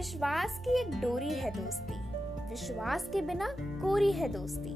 विश्वास की एक डोरी है दोस्ती। विश्वास के बिना कोरी है दोस्ती।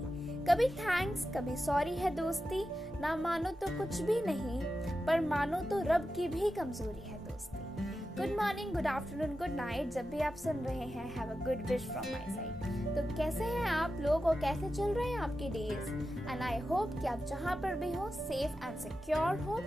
कभी थैंक्स कभी सॉरी है दोस्ती। ना मानो तो कुछ भी नहीं, पर मानो तो रब की भी कमज़ोरी है दोस्ती। Good morning good afternoon good night जब भी आप सुन रहे हैं have a good wish from my side तो कैसे हैं आप लोग और कैसे चल रहे हैं आपके डेज़ एंड आई होप कि आप जहाँ पर भी हो सेफ़ एंड सिक्योर हो।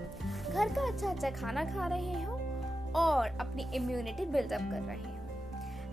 घर का अच्छा अच्छा खाना खा रहे हो और अपनी इम्यूनिटी बिल्डअप कर रहे हैं।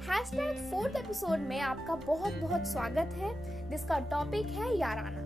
हैशटैग फोर्थ एपिसोड में आपका बहुत बहुत स्वागत है। जिसका टॉपिक है याराना।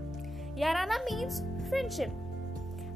याराना means friendship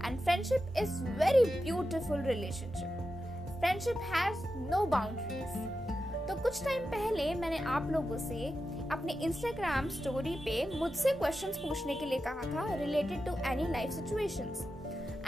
and friendship is very beautiful relationship friendship has no boundaries तो कुछ टाइम पहले मैंने आप लोगों से अपने इंस्टाग्राम स्टोरी पे मुझसे क्वेश्चंस पूछने के लिए कहा था related to any life situations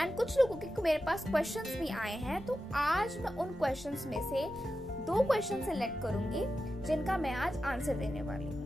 and कुछ लोगों के मेरे पास क्वेश्चंस भी आए हैं तो आज मैं उन क्वेश्चंस में से दो क्वेश्चन सिलेक्ट करूँगी, जिनका मैं आज आंसर देने वाली हूँ।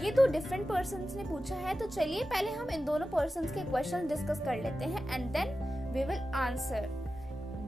ये तो डिफरेंट पर्सन ने पूछा है तो चलिए पहले हम इन दोनों पर्सन के क्वेश्चन डिस्कस कर लेते हैं and then we will answer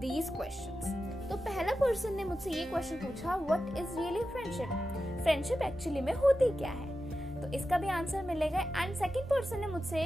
these question तो पहला पर्सन ने मुझसे ये क्वेश्चन पूछा what is really friendship friendship actually में होती क्या है? तो इसका भी आंसर मिलेगा एंड सेकंड पर्सन ने मुझसे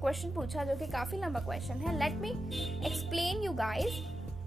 क्वेश्चन पूछा, जो कि काफ़ी लंबा क्वेश्चन है। Let me explain you guys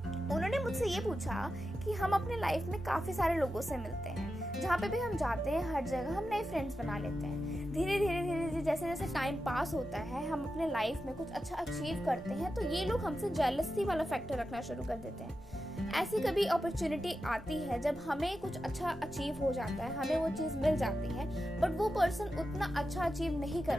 उन्होंने मुझसे ये पूछा कि हम अपने लाइफ में काफ़ी सारे लोगों से मिलते हैं। जहाँ पे भी हम जाते हैं, हर जगह हम नए फ्रेंड्स बना लेते हैं। धीरे धीरे धीरे धीरे, जैसे जैसे टाइम पास होता है, हम अपने लाइफ में कुछ अच्छा अचीव करते हैं तो ये लोग हमसे जेलसी वाला फैक्टर रखना शुरू कर देते हैं। ऐसी कभी अपॉर्चुनिटी आती है जब हमें कुछ अच्छा अचीव हो जाता है, हमें वो चीज़ मिल जाती है बट वो पर्सन उतना अच्छा अचीव नहीं कर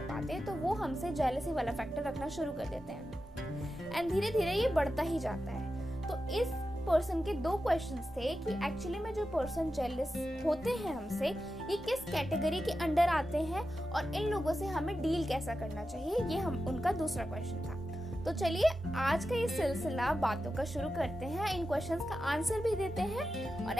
पाते तो वो हमसे जेलसी वाला फैक्टर रखना शुरू कर देते हैं। एंड धीरे धीरे ये बढ़ता ही जाता है। तो इस पर्सन के दो क्वेश्चन थे कि एक्चुअली में जो पर्सन जेलस होते हैं हमसे, ये किस कैटेगरी के अंडर आते हैं और इन लोगों से हमें डील कैसा करना चाहिए, ये हम, उनका दूसरा क्वेश्चन था। तो चलिए, आज का ये सिलसिला बातों का शुरू करते हैं। इन क्वेश्चंस का आंसर भी देते हैं और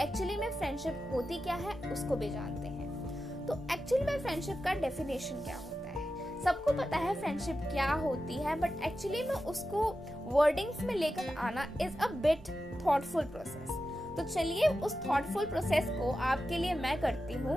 एक्चुअली में फ्रेंडशिप होती क्या है, उसको भी जानते हैं। तो एक्चुअली में फ्रेंडशिप का डेफिनेशन क्या होता है? सबको पता है फ्रेंडशिप क्या होती है बट एक्चुअली में उसको वर्डिंग्स में लेकर आना is a bit thoughtful process तो चलिए उस थॉटफुल प्रोसेस को आपके लिए मैं करती हूँ,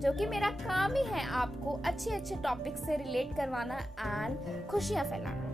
जो कि मेरा काम ही है आपको अच्छे अच्छे टॉपिक से रिलेट करवाना एंड खुशियाँ फैलाना।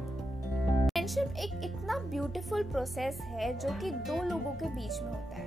फ्रेंडशिप एक इतना ब्यूटीफुल प्रोसेस है, जो कि दो लोगों के बीच में होता है।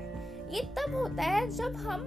ये तब होता है जब हम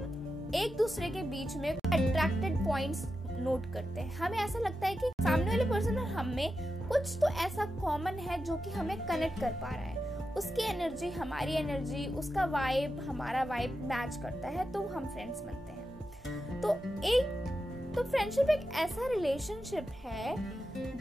एक दूसरे के बीच में अट्रैक्टेड पॉइंट्स नोट करते हैं। हमें ऐसा लगता है कि सामने वाले पर्सन और हम में कुछ तो ऐसा कॉमन है, जो कि हमें कनेक्ट कर पा रहा है। उसकी एनर्जी हमारी एनर्जी उसका वाइब हमारा वाइब मैच करता है तो हम फ्रेंड्स बनते हैं। तो एक तो फ्रेंडशिप एक ऐसा रिलेशनशिप है,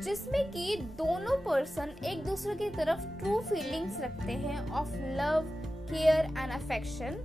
जिसमें कि दोनों पर्सन एक दूसरे की तरफ़ ट्रू फीलिंग्स रखते हैं of love care and affection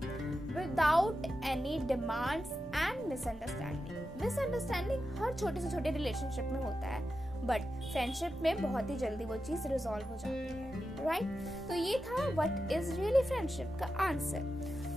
without any demands and misunderstanding misunderstanding हर छोटे से छोटे रिलेशनशिप में होता है। बट फ्रेंडशिप में बहुत ही जल्दी वो चीज़ रिजॉल्व हो जाती है राइट तो ये था व्हाट इज़ रियली फ्रेंडशिप का आंसर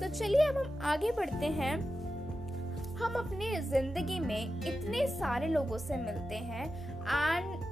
तो चलिए अब हम आगे बढ़ते हैं। हम अपनी ज़िंदगी में इतने सारे लोगों से मिलते हैं एंड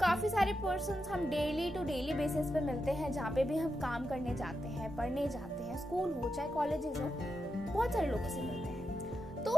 काफ़ी सारे पर्सन हम डेली टू डेली बेसिस पे मिलते हैं, जहाँ पे भी हम काम करने जाते हैं, पढ़ने जाते हैं स्कूल हो, चाहे कॉलेजेस हो, बहुत सारे लोगों से मिलते हैं। तो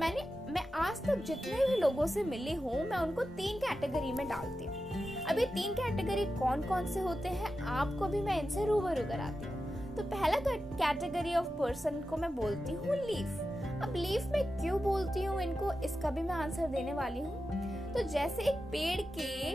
मैंने मैं आज तक जितने भी लोगों से मिली हूँ, मैं उनको तीन कैटेगरी में डालती हूँ। अब ये तीन कैटेगरी कौन कौन से होते हैं, आपको भी मैं इनसे रूबरू कराती हूँ। तो पहला कैटेगरी ऑफ़ पर्सन को मैं बोलती हूँ, लीफ। अब लीफ में क्यों बोलती हूँ इनको, इसका भी मैं आंसर देने वाली हूँ। तो जैसे एक पेड़ के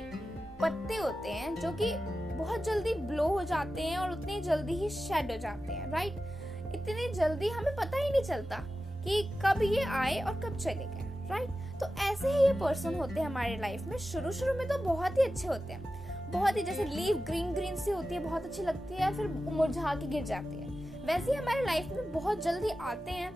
पत्ते होते हैं, जो कि बहुत जल्दी ब्लो हो जाते हैं और उतनी जल्दी ही शेड हो जाते हैं राइट इतनी जल्दी हमें पता ही नहीं चलता कि कब ये आए और कब चले गए। राइट तो ऐसे ही ये पर्सन होते हैं हमारे लाइफ में। शुरू शुरू में तो बहुत ही अच्छे होते हैं। बहुत ही जैसे लीव ग्रीन ग्रीन सी होती है, बहुत अच्छी लगती है, फिर मुरझा के गिर जाती है। वैसे ही हमारे लाइफ में बहुत जल्दी आते हैं।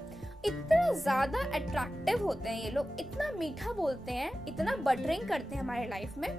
इतना ज़्यादा अट्रैक्टिव होते हैं ये लोग। इतना मीठा बोलते हैं, इतना बटरिंग करते हैं हमारे लाइफ में।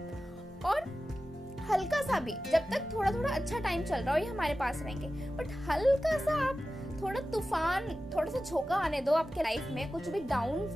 और हल्का सा भी, जब तक थोड़ा थोड़ा अच्छा टाइम चल रहा हो, ये हमारे पास रहेंगे। बट हल्का सा आप थोड़ा तूफ़ान, थोड़ा सा झोंका आने दो आपके लाइफ में, कुछ भी डाउन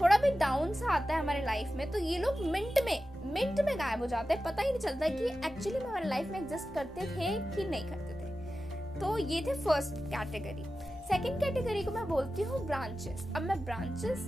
थोड़ा भी डाउन सा आता है हमारे लाइफ में तो ये लोग मिनट में मिनट में गायब हो जाते हैं। पता ही नहीं चलता कि एक्चुअली में हमारे लाइफ में एग्जिस्ट करते थे कि नहीं करते थे। तो ये थे फ़र्स्ट कैटेगरी सेकंड कैटेगरी को मैं बोलती हूँ ब्रांचेस अब मैं ब्रांचेस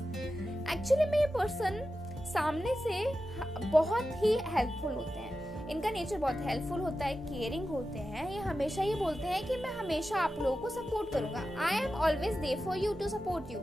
एक्चुअली में ये पर्सन सामने से बहुत ही हेल्पफुल होते हैं। इनका नेचर बहुत हेल्पफुल होता है केयरिंग होते हैं। ये हमेशा ये बोलते हैं कि मैं हमेशा आप लोगों को सपोर्ट करूँगा। I am always there for you to support you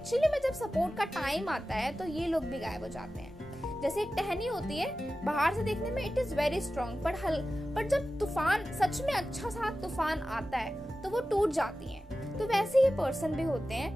actually में जब सपोर्ट का टाइम आता है तो ये लोग भी गायब हो जाते हैं। जैसे एक टहनी होती है, बाहर से देखने में it is very strong but hull but जब तूफ़ान, सच में अच्छा सा तूफ़ान आता है तो वो टूट जाती हैं। तो वैसे ही पर्सन भी होते हैं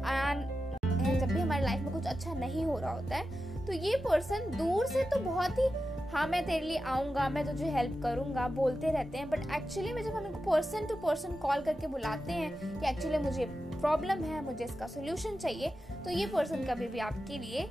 एंड जब भी हमारी लाइफ में कुछ अच्छा नहीं हो रहा होता है तो ये पर्सन दूर से तो बहुत ही हाँ मैं तेरे लिए आऊँगा, मैं तुझे हेल्प करूँगा, बोलते रहते हैं। बट एक्चुअली में जब हम पर्सन टू पर्सन कॉल करके बुलाते हैं कि एक्चुअली मुझे प्रॉब्लम है, मुझे इसका सोल्यूशन चाहिए तो ये पर्सन कभी भी आपके लिए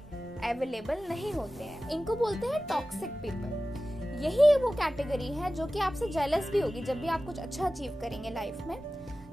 अवेलेबल नहीं होते हैं। इनको बोलते हैं टॉक्सिक पीपल यही वो कैटेगरी है जो कि आपसे जेलस भी होगी जब भी आप कुछ अच्छा अचीव करेंगे लाइफ में,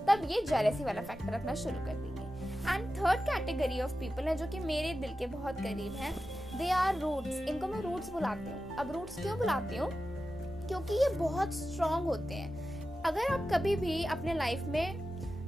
तब ये जेलसी वाला फैक्टर अपना शुरू कर देंगे। And third category of people है जो कि मेरे दिल के बहुत करीब हैं। दे आर रूट्स इनको मैं रूट्स बुलाती हूँ। अब रूट्स क्यों बुलाती हूँ? क्योंकि ये बहुत स्ट्रांग होते हैं। अगर आप कभी भी अपने लाइफ में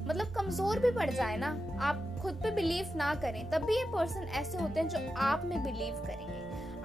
मतलब कमज़ोर भी पड़ जाए ना, आप खुद पे बिलीव ना करें, तब भी ये पर्सन ऐसे होते हैं जो आप में बिलीव करेंगे।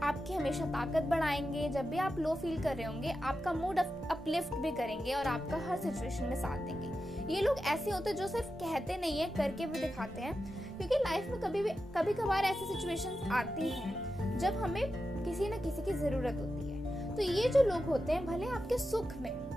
आपकी हमेशा ताकत बढ़ाएँगे, जब भी आप लो फील कर रहे होंगे, आपका मूड अपलिफ्ट भी करेंगे और आपका हर सिचुएशन में साथ देंगे। ये लोग ऐसे होते हैं जो सिर्फ़ कहते नहीं है, करके भी दिखाते हैं, क्योंकि लाइफ में कभी भी कभी कभार ऐसी सिचुएशंस आती हैं, जब हमें किसी न किसी की ज़रूरत होती है। तो ये जो लोग होते हैं, भले आपके सुख में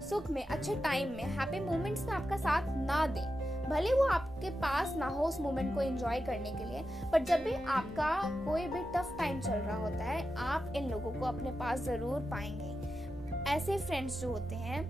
सुख में, अच्छे टाइम में हैप्पी मोमेंट्स में आपका साथ ना दे। भले वो आपके पास ना हो उस मोमेंट को एंजॉय करने के लिए पर जब भी आपका कोई भी टफ टाइम चल रहा होता है, आप इन लोगों को अपने पास ज़रूर पाएँगे। ऐसे फ्रेंड्स जो होते हैं,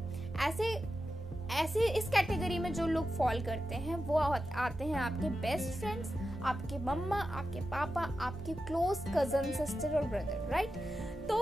ऐसे ऐसे इस कैटेगरी में जो लोग फॉल करते हैं, वो आते हैं आपके बेस्ट फ्रेंड्स आपके मम्मा, आपके पापा, आपके क्लोज कज़न सिस्टर और ब्रदर राइट तो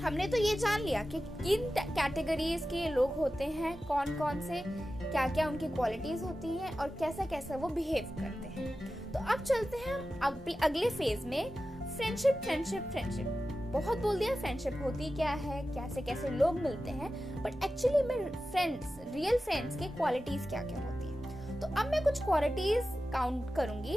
हमने तो ये जान लिया कि किन कैटेगरीज के लोग होते हैं कौन कौन से क्या क्या उनकी क्वालिटीज होती हैं और कैसा कैसा वो बिहेव करते हैं। तो अब चलते हैं हम अगले फ़ेज़ में। फ्रेंडशिप फ्रेंडशिप फ्रेंडशिप बहुत बोल दिया फ्रेंडशिप होती क्या है कैसे कैसे लोग मिलते हैं बट एक्चुअली में फ्रेंड्स रियल फ्रेंड्स के क्वालिटीज क्या क्या होती है। तो अब मैं कुछ क्वालिटीज काउंट करूँगी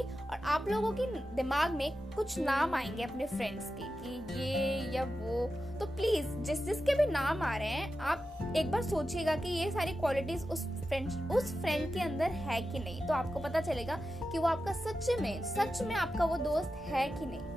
और आप लोगों के दिमाग में कुछ नाम आएँगे अपने फ्रेंड्स के कि ये, या वो। तो प्लीज़ जिस जिसके भी नाम आ रहे हैं, आप एक बार सोचिएगा कि ये सारी क्वालिटीज उस फ्रेंड उस फ्रेंड के अंदर है कि नहीं। तो आपको पता चलेगा कि वो आपका सच में सच में आपका वो दोस्त है कि नहीं।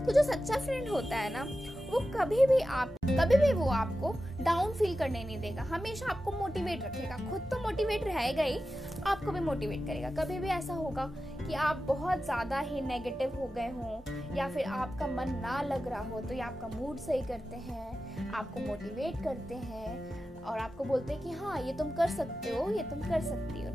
तो जो सच्चा फ्रेंड होता है ना, वो कभी भी आप, कभी भी वो आपको डाउन फील करने नहीं देगा। हमेशा आपको मोटिवेट रखेगा। खुद तो मोटिवेट रहेगा ही, आपको भी मोटिवेट करेगा। कभी भी ऐसा होगा कि आप बहुत ज़्यादा ही नेगेटिव हो गए हों, या फिर आपका मन ना लग रहा हो तो ये आपका मूड सही करते हैं, आपको मोटिवेट करते हैं, और आपको बोलते हैं कि हाँ ये तुम कर सकते हो, ये तुम कर सकती हो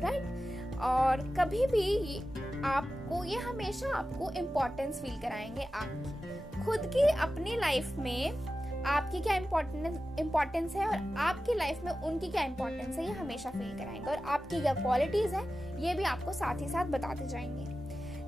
राइट और कभी भी आपको, ये हमेशा आपको इम्पोर्टेंस फील कराएँगे आपकी। खुद की अपनी लाइफ में आपकी क्या इम्पोर्टेंस इम्पोर्टेंस है और आपकी लाइफ में उनकी क्या इम्पोर्टेंस है, ये हमेशा फील कराएँगे और आपकी क्या क्वालिटीज है, ये भी आपको साथ ही साथ बताते जाएँगे।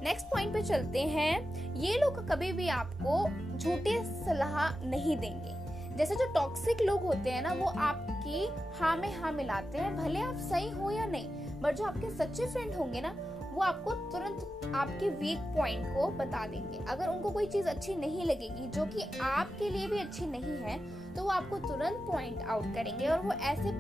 नेक्स्ट पॉइंट पे चलते हैं। ये लोग कभी भी आपको झूठे सलाह नहीं देंगे। जैसे जो टॉक्सिक लोग होते हैं ना, वो आपकी हाँ में हाँ मिलाते हैं, भले आप सही हो या नहीं बट जो आपके सच्चे फ्रेंड होंगे ना वो आपको तुरंत आपके वीक पॉइंट को बता देंगे। अगर उनको कोई चीज़ अच्छी नहीं लगेगी जो कि आपके लिए भी अच्छी नहीं है तो वो आपको तुरंत पॉइंट आउट करेंगे और वो ऐसे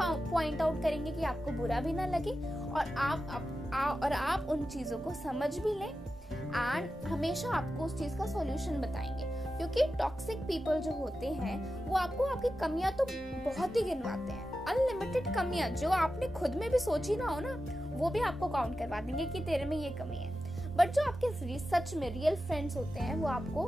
पॉइंट आउट करेंगे कि आपको बुरा भी ना लगे और आप, आप आ, और आप उन चीज़ों को समझ भी लें एंड हमेशा आपको उस चीज़ का सॉल्यूशन बताएँगे। क्योंकि टॉक्सिक पीपल जो होते हैं वो आपको आपकी कमियाँ तो बहुत ही गिनवाते हैं। अनलिमिटेड कमियाँ जो आपने खुद में भी सोची ना हो ना वो भी आपको काउंट करवा देंगे कि तेरे में ये कमी है। बट जो आपके सच में रियल फ्रेंड्स होते हैं, वो आपको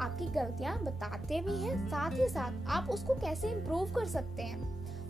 आपकी गलतियाँ बताते भी हैं, साथ ही साथ आप उसको कैसे इम्प्रूव कर सकते हैं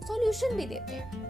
सॉल्यूशन भी देते हैं।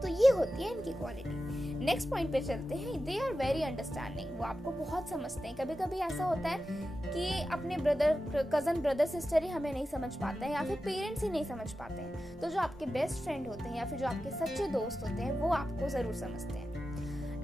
तो ये होती है इनकी क्वालिटी नेक्स्ट पॉइंट पे चलते हैं। दे आर वेरी अंडरस्टैंडिंग वो आपको बहुत समझते हैं। कभी कभी ऐसा होता है कि अपने ब्रदर कज़न ब्रदर सिस्टर ही हमें नहीं समझ पाते हैं या फिर पेरेंट्स ही नहीं समझ पाते हैं। तो जो आपके बेस्ट फ्रेंड होते हैं या फिर जो आपके सच्चे दोस्त होते हैं, वो आपको ज़रूर समझते हैं।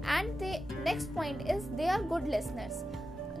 And the next point is they are good listeners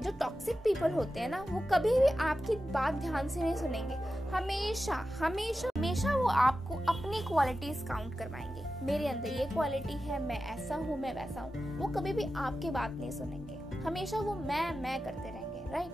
जो टॉक्सिक पीपल होते हैं ना, वो कभी भी आपकी बात ध्यान से नहीं सुनेंगे। हमेशा हमेशा हमेशा वो आपको अपनी क्वालिटीज काउंट करवाएँगे। मेरे अंदर ये क्वालिटी है, मैं ऐसा हूँ, मैं वैसा हूँ। वो कभी भी आपकी बात नहीं सुनेंगे। हमेशा वो मैं मैं करते रहेंगे राइट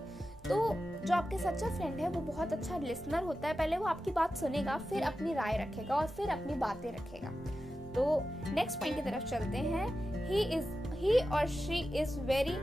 तो जो आपके सच्चा फ्रेंड है, वो बहुत अच्छा लिसनर होता है। पहले वो आपकी बात सुनेगा, फिर अपनी राय रखेगा और फिर अपनी बातें रखेगा। तो नेक्स्ट पॉइंट की तरफ़ चलते हैं। ही इज़ ही और she is very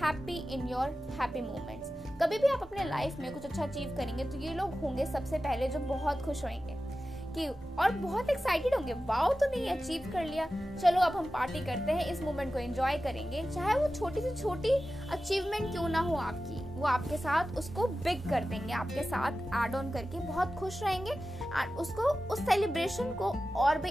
happy in your happy moments कभी भी आप अपने लाइफ में कुछ अच्छा अचीव करेंगे तो ये लोग होंगे सबसे पहले जो बहुत खुश होंगे कि, और बहुत एक्साइटेड होंगे। वाओ तो नहीं अचीव कर लिया। चलो, अब हम पार्टी करते हैं। इस मोमेंट को एंजॉय करेंगे। चाहे वो छोटी से छोटी अचीवमेंट क्यों ना हो आपकी, वो आपके साथ उसको बिग कर देंगे। आपके साथ एड ऑन करके बहुत खुश रहेंगे और उसको, उस सेलिब्रेशन को और भी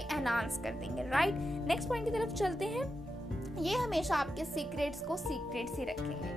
एनहांस कर देंगे। राइट नेक्स्ट पॉइंट की तरफ़ चलते हैं। ये हमेशा आपके सीक्रेट्स को सीक्रेट्स ही रखेंगे।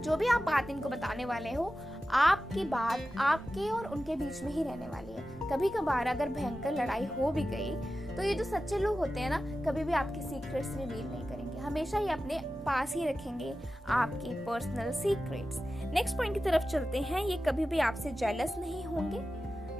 जो भी आप बात इनको बताने वाले हो, आपकी बात आपके और उनके बीच में ही रहने वाली है। कभी कभार अगर भयंकर लड़ाई हो भी गई तो ये जो सच्चे लोग होते हैं ना, कभी भी आपके सीक्रेट्स रिवील नहीं करेंगे। हमेशा ये अपने पास ही रखेंगे आपके पर्सनल सीक्रेट्स नेक्स्ट पॉइंट की तरफ़ चलते हैं, ये कभी भी आपसे जेलस नहीं होंगे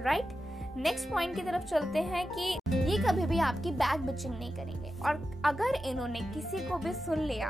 राइट नेक्स्ट पॉइंट की तरफ़ चलते हैं कि ये कभी भी आपकी बैक बिचिंग नहीं करेंगे। और अगर इन्होंने किसी को भी सुन लिया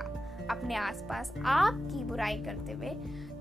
अपने आसपास आपकी बुराई करते हुए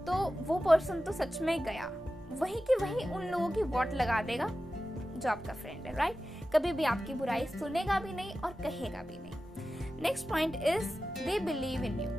तो वो पर्सन तो सच में गया। वही की वही उन लोगों की वोट लगा देगा जो आपका फ्रेंड है राइट कभी भी आपकी बुराई सुनेगा भी नहीं और कहेगा भी नहीं। Next point is they believe in you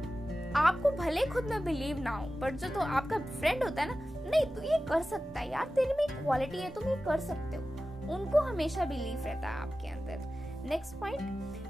आपको भले खुद में बिलीव ना हो बट जो तो आपका फ्रेंड होता है ना नहीं, तू ये कर सकता है यार, तेरे में क्वालिटी है, तुम ये कर सकते हो। उनको हमेशा बिलीव रहता है आपके अंदर। Next point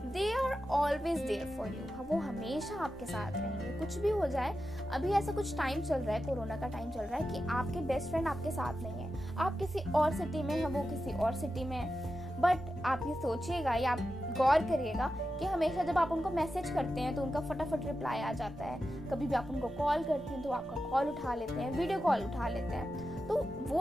they are always there for you वो हमेशा आपके साथ रहेंगे। कुछ भी हो जाए, अभी ऐसा कुछ टाइम चल रहा है, कोरोना का टाइम चल रहा है कि आपके बेस्ट फ्रेंड आपके साथ नहीं है। आप किसी और सिटी में हैं, वो किसी और सिटी में है। बट आप ये सोचिएगा, या आप गौर करिएगा कि हमेशा जब आप उनको मैसेज करते हैं तो उनका फटाफट रिप्लाई आ जाता है। कभी भी आप उनको कॉल करते हैं तो आपका कॉल उठा लेते हैं वीडियो कॉल उठा लेते हैं। तो वो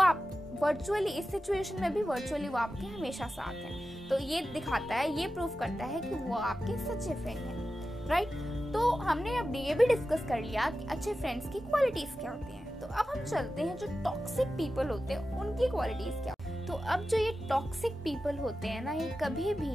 आप वर्चुअली इस सिचुएशन में भी वर्चुअली वो आपके हमेशा साथ हैं। तो ये दिखाता है, ये प्रूफ करता है कि वो आपके सच्चे फ्रेंड हैं राइट तो हमने अब ये भी डिस्कस कर लिया कि अच्छे फ्रेंड्स की क्वालिटीज क्या होती हैं। तो अब हम चलते हैं, जो टॉक्सिक पीपल होते हैं, उनकी क्वालिटीज क्या तो अब जो ये टॉक्सिक पीपल होते हैं ना, ये कभी भी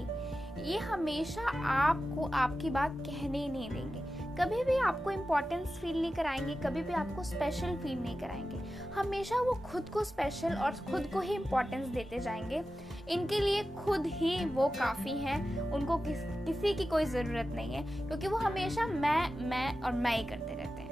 ये हमेशा आपको आपकी बात कहने ही नहीं देंगे। कभी भी आपको इम्पोर्टेंस फील नहीं कराएँगे, कभी भी आपको स्पेशल फील नहीं कराएँगे। हमेशा वो खुद को स्पेशल और खुद को ही इम्पोर्टेंस देते जाएँगे। इनके लिए खुद ही वो काफ़ी हैं, उनको किस, किसी की कोई ज़रूरत नहीं है, क्योंकि वो हमेशा मैं मैं और मैं ही करते रहते हैं।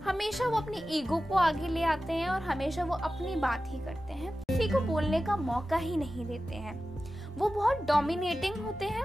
हमेशा वो अपनी ईगो को आगे ले आते हैं और हमेशा वो अपनी बात ही करते हैं। किसी को बोलने का मौका ही नहीं देते हैं। वो बहुत डोमिनेटिंग होते हैं।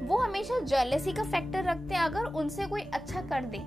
वो हमेशा जेलेसी का फैक्टर रखते हैं, अगर उनसे कोई अच्छा कर दे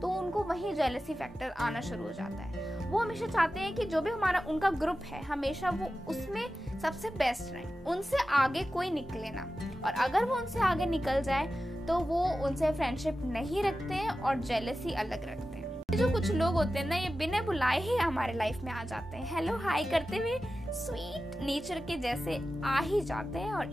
तो उनको वही जेलेसी फैक्टर आना शुरू हो जाता है। वो हमेशा चाहते हैं कि जो भी हमारा उनका ग्रुप है, हमेशा वो उसमें सबसे बेस्ट रहे, उनसे आगे कोई निकले ना। और अगर वो उनसे आगे निकल जाए तो वो उनसे फ्रेंडशिप नहीं रखते हैं और जेलेसी अलग रखते हैं। जो कुछ लोग होते हैं ना, ये बिना बुलाए ही हमारे लाइफ में आ जाते हैं। हेलो हाय करते हुए स्वीट नेचर के जैसे आ ही जाते हैं और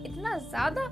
इतना ज़्यादा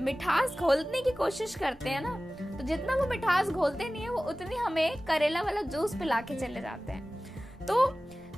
मिठास घोलने की कोशिश करते हैं ना तो जितना वो मिठास घोलते नहीं है, वो उतनी हमें करेला वाला जूस पिला के चले जाते हैं। तो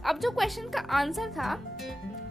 अब जो क्वेश्चन का आंसर था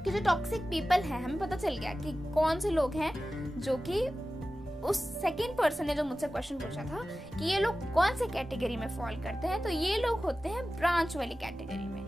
कि जो टॉक्सिक पीपल है, हमें पता चल गया कि कौन से लोग हैं जो कि उस सेकेंड पर्सन ने जो मुझसे क्वेश्चन पूछा था कि ये लोग कौन से कैटेगरी में फॉल करते हैं तो ये लोग होते हैं ब्रांच वाली कैटेगरी में।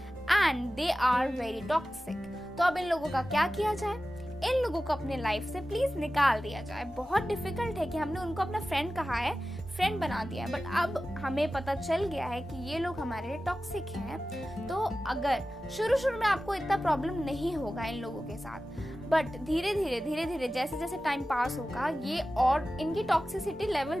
And they are very toxic तो अब इन लोगों का क्या किया जाए? इन लोगों को अपने लाइफ से प्लीज़ निकाल दिया जाए। बहुत डिफ़िकल्ट है कि हमने उनको अपना फ्रेंड कहा है फ्रेंड बना दिया है। बट अब हमें पता चल गया है कि ये लोग हमारे लिए टॉक्सिक हैं। तो अगर शुरू शुरू में आपको इतना प्रॉब्लम नहीं होगा इन लोगों के साथ बट धीरे धीरे धीरे धीरे जैसे जैसे टाइम पास होगा, ये और इनकी टॉक्सिसिटी लेवल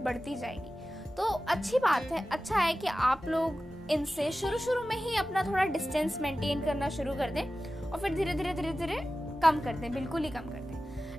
बढ़ती जाएगी। तो अच्छी बात है अच्छा है कि आप लोग इनसे शुरू शुरू में ही अपना थोड़ा डिस्टेंस मेंटेन करना शुरू कर दें और फिर धीरे धीरे धीरे धीरे कम कर दें बिल्कुल ही कम कर दें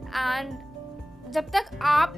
एंड जब तक आप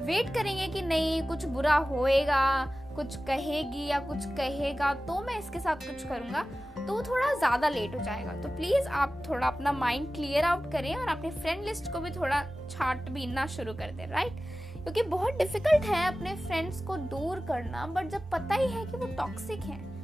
वेट करेंगे कि नहीं, कुछ बुरा होएगा, कुछ कहेगी या कुछ कहेगा तो मैं इसके साथ कुछ करूँगा तो थोड़ा ज़्यादा लेट हो जाएगा। तो प्लीज़ आप थोड़ा अपना माइंड क्लियर आउट करें और अपने फ्रेंड लिस्ट को भी थोड़ा छाट बीनना शुरू कर दें राइट क्योंकि बहुत डिफ़िकल्ट है अपने फ्रेंड्स को दूर करना बट जब पता ही है कि वो टॉक्सिक हैं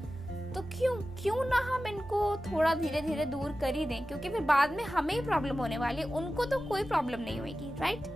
तो क्यों क्यों ना हम इनको थोड़ा धीरे धीरे दूर कर ही दें? क्योंकि फिर बाद में हमें ही प्रॉब्लम होने वाली उनको तो कोई प्रॉब्लम नहीं होगी राइट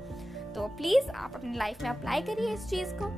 तो प्लीज़ आप अपनी लाइफ में अप्लाई करिए इस चीज़ को।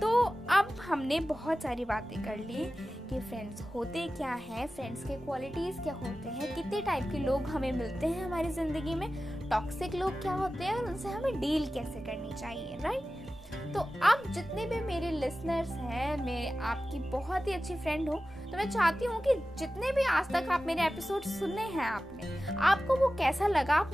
तो अब हमने बहुत सारी बातें कर ली कि फ्रेंड्स होते क्या हैं फ्रेंड्स के क्वालिटीज़ क्या होते हैं, कितने टाइप के लोग हमें मिलते हैं हमारी ज़िंदगी में टॉक्सिक लोग क्या होते हैं और उनसे हमें डील कैसे करनी चाहिए राइट तो अब जितने भी मेरे लिसनर्स हैं, मैं आपकी बहुत ही अच्छी फ्रेंड हूँ तो मैं चाहती हूँ कि जितने भी आज तक आप मेरे एपिसोड सुने हैं आपने, आपको वो कैसा लगा आप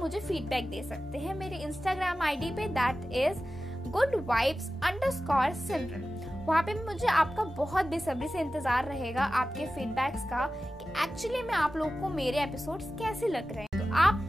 मुझे फीडबैक दे सकते हैं मेरे इंस्टाग्राम आईडी पे that is good vibes underscore Simran वहाँ पे मुझे आपका बहुत बेसब्री से इंतज़ार रहेगा आपके फीडबैक्स का कि एक्चुअली में आप लोगों को मेरे एपिसोड्स कैसे लग रहे हैं। तो आप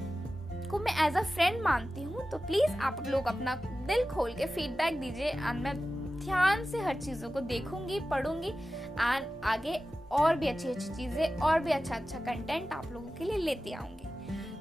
को मैं एज अ फ्रेंड मानती हूँ तो प्लीज़ आप लोग अपना दिल खोल के फीडबैक दीजिए एंड मैं ध्यान से हर चीज़ों को देखूँगी, पढ़ूँगी एंड आगे और भी अच्छी अच्छी चीज़ें और भी अच्छा अच्छा कंटेंट आप लोगों के लिए लेती आऊँगी।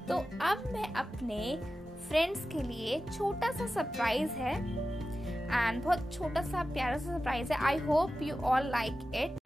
तो अब मैं अपने फ्रेंड्स के लिए छोटा सा सरप्राइज़ है एंड बहुत छोटा सा प्यारा सा सरप्राइज़ है। I hope you all like it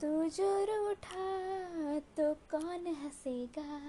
तू जो रूठा तो कौन हंसेगा?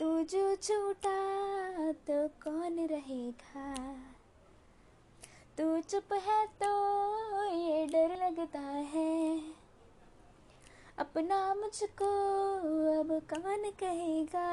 तू जो छूटा तो कौन रहेगा? तू चुप है तो ये डर लगता है। अपना मुझको अब कौन कहेगा?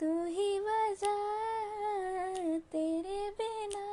तू ही वजह तेरे बिना।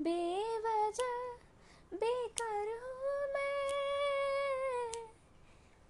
बेवजह, बेकार हूँ मैं।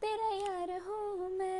तेरा यार हूँ मैं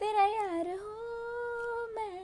तेरा यार हूँ मैं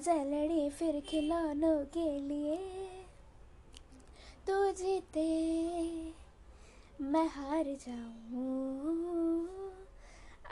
आजा लड़ी फिर खिलौनों के लिए। तू जीते, मैं हार जाऊँ।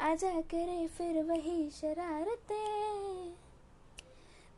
आजा करे फिर वही शरारते।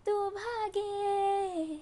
तू भागे,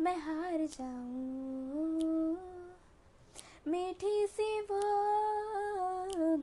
मैं हार जाऊँ। मीठी सी वो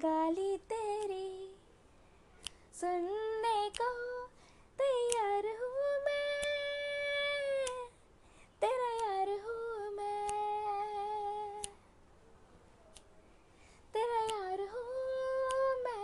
गाली तेरी सुनने को तैयार हूँ मैं तेरा यार हूँ मैं तेरा यार हूँ मैं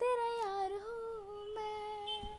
तेरा यार हूँ मैं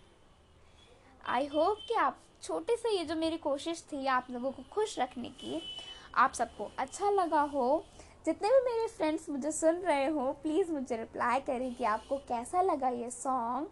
आई होप कि आप छोटे से ये जो मेरी कोशिश थी आप लोगों को खुश रखने की, आप सबको अच्छा लगा हो। जितने भी मेरे फ्रेंड्स मुझे सुन रहे हो प्लीज़ मुझे रिप्लाई करें कि आपको कैसा लगा ये सॉन्ग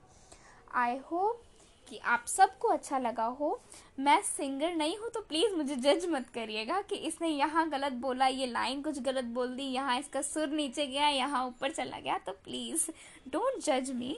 आई होप कि आप सबको अच्छा लगा हो। मैं सिंगर नहीं हूँ तो प्लीज़ मुझे जज मत करिएगा कि इसने यहाँ गलत बोला, ये लाइन कुछ गलत बोल दी, यहाँ इसका सुर नीचे गया, यहाँ ऊपर चला गया तो प्लीज़ डोंट जज मी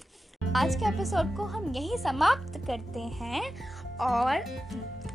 आज के एपिसोड को हम यही समाप्त करते हैं और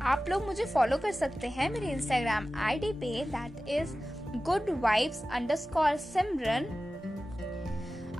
आप लोग मुझे फॉलो कर सकते हैं मेरे इंस्टाग्राम आईडी पे that is good vibes underscore Simran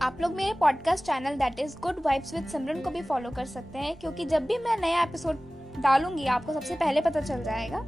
आप लोग मेरे podcast channel that is good vibes with Simran को भी फॉलो कर सकते हैं, क्योंकि जब भी मैं नया एपिसोड डालूँगी, आपको सबसे पहले पता चल जाएगा।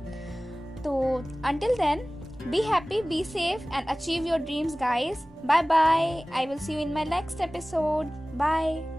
तो until then be happy be safe and achieve your dreams guys bye bye I will see you in my next episode bye